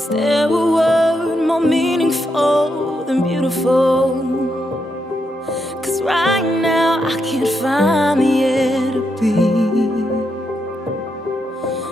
Is there a word more meaningful than beautiful? Cause right now I can't find the air to be.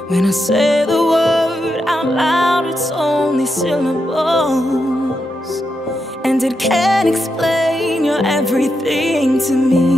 When I say the word out loud, it's only syllables. And it can't explain your everything to me.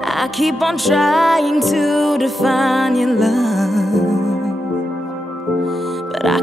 I keep on trying to define your love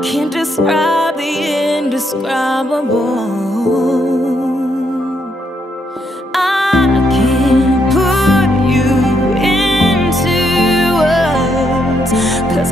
can't describe the indescribable.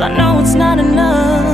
Cause I know it's not enough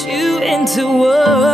you into one.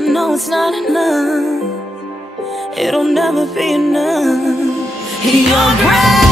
I know it's not enough. It'll never be enough. You're brave.